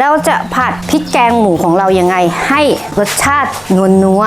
เราจะผัดพริกแกงหมูของเรายังไง ให้รสชาตินวลนัว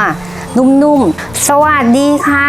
นุ่มๆ สวัสดีค่ะ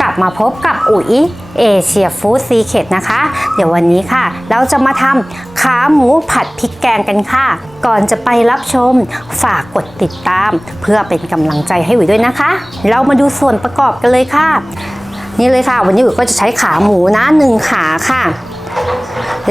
กลับมาพบกับอุ๋ยเอเชียฟู้ดซีเคดนะคะ เดี๋ยววันนี้ค่ะ เราจะมาทำขาหมูผัดพริกแกงกันค่ะ ก่อนจะไปรับชมฝากกดติดตาม เพื่อเป็นกำลังใจให้อุ๋ยด้วยนะคะ เรามาดูส่วนประกอบกันเลยค่ะ นี่เลยค่ะ วันนี้อุ๋ยก็จะใช้ขาหมูนะหนึ่งขาค่ะ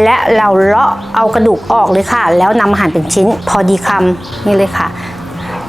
และเราเลาะเอากระดูกออกเลยค่ะ แล้วนำมาหั่นเป็นชิ้นพอดีคำนี่เลยค่ะ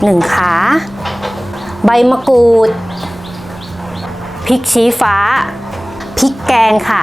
หนึ่งขา ใบมะกรูดพริกชี้ฟ้าพริกแกงค่ะ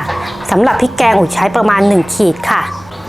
สำหรับพริกแกงอุ๋ยใช้ประมาณ 1 ขีดค่ะ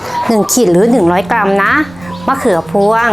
1 ขีดหรือ 100 กรัมนะมะเขือพวง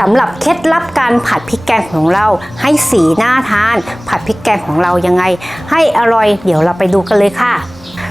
สำหรับเคล็ดลับการผัดพริกแกงของเรา ให้สีน่าทาน ผัดพริกแกงของเรายังไง ให้อร่อย เดี๋ยวเราไปดูกันเลยค่ะ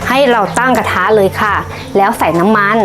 ให้เราตั้งกระทะเลยค่ะ แล้วใส่น้ำมัน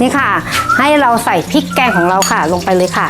นี่ค่ะ ให้เราใส่พริกแกงของเราค่ะ ลงไปเลยค่ะ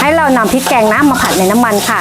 ให้เรานำพริกแกงนะมาผัดในน้ำมันค่ะ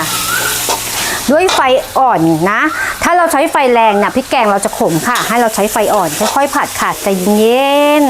ด้วยไฟอ่อนนะ ถ้าเราใช้ไฟแรงเนี่ยพริกแกงเราจะขมค่ะ ให้เราใช้ไฟอ่อนค่อยๆผัดค่ะใจเย็น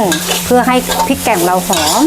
เพื่อให้พริกแกงเราหอม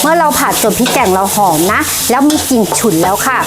เมื่อเราผัดจนพริกแกงเราหอมนะ แล้วมีกลิ่นฉุนแล้วค่ะ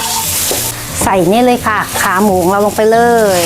ใส่นี่เลยค่ะ ขาหมูของเราลงไปเลย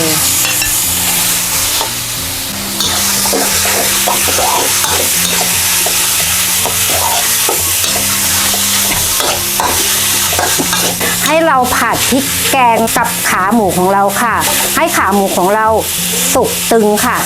ให้เราผัดพริกแกงกับขาหมูของเราค่ะ ให้ขาหมูของเราสุกตึงค่ะ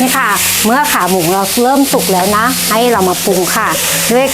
นี่ค่ะ เมื่อขาหมูเราเริ่มสุกแล้วนะ ให้เรามาปรุงค่ะ ด้วย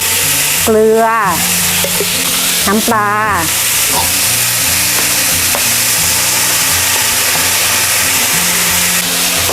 เกลือ น้ำปลา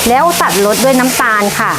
แล้วตัดรสด้วยน้ำตาลค่ะ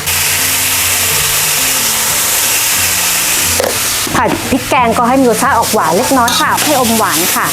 ผัดพริกแกงก็ให้มีรสชาติออกหวานเล็กน้อยค่ะให้อมหวานค่ะ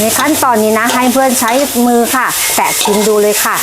ในขั้นตอนนี้นะ ให้เพื่อนใช้มือค่ะ แตะชิมดูเลยค่ะ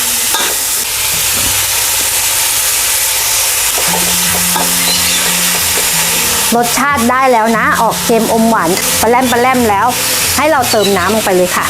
รสชาติได้แล้วนะ ออกเค็มอมหวานปลาแรมปลาแรมแล้ว ให้เราเติมน้ำลงไปเลยค่ะ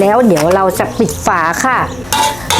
แล้วเดี๋ยวเราจะปิดฝาค่ะ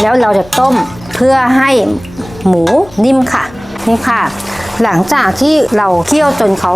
แล้วเราจะต้มเพื่อให้หมูนิ่มค่ะ นี่ค่ะ หลังจากที่เราเคี่ยวจนเขา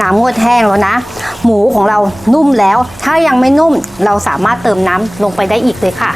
น้ำงวดแห้งแล้วนะ หมูของเรานุ่มแล้ว ถ้ายังไม่นุ่มเราสามารถเติมน้ำลงไปได้อีกเลยค่ะ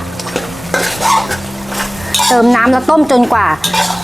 เติมน้ำแล้วต้มจนกว่า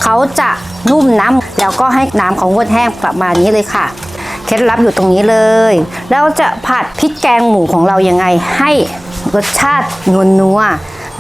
เขาจะนุ่มน้ำแล้วก็ให้น้ำของงวดแห้งประมาณนี้เลยค่ะเคล็ดลับอยู่ตรงนี้เลยเราจะผัดพริกแกงหมูของเรายังไง ให้รสชาตินวลนัว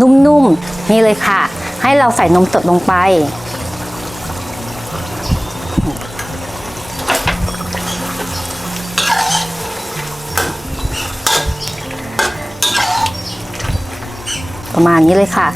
นุ่มๆนี่เลยค่ะ ให้เราใส่นมสดลงไป ประมาณนี้เลยค่ะ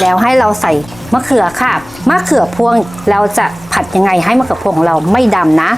แล้วให้เราใส่มะเขือค่ะ มะเขือพวงเราจะผัดยังไงให้มะเขือพวงของเราไม่ดำนะ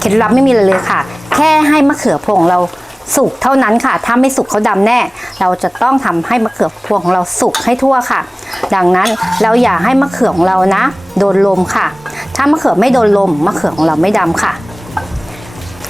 เคล็ดลับไม่มีอะไรเลยค่ะ แค่ให้มะเขือพวงเราสุกเท่านั้นค่ะ ถ้าไม่สุกเขาดำแน่ เราจะต้องทำให้มะเขือพวงของเราสุกให้ทั่วค่ะ ดังนั้นเราอย่าให้มะเขือของเรานะ โดนลมค่ะ ถ้ามะเขือไม่โดนลมมะเขือของเราไม่ดำค่ะ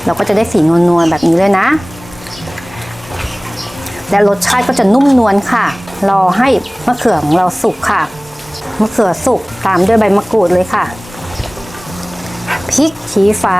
เราก็จะได้สีนวลๆแบบนี้เลยนะ และรสชาติก็จะนุ่มนวลค่ะ รอให้มะเขือของเราสุกค่ะ มะเขือสุกตามด้วยใบมะกรูดเลยค่ะ พริกชี้ฟ้า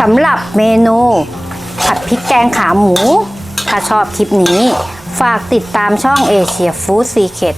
สำหรับเมนูผัดพริกแกงขาหมู ถ้าชอบคลิปนี้ ฝากติดตามช่องเอเชียฟู้ดซีเคด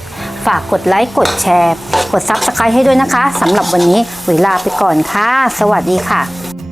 ฝากกดไลค์กดแชร์ กดซับสไครต์ให้ด้วยนะคะสำหรับวันนี้เวลาไปก่อนค่ะ สวัสดีค่ะ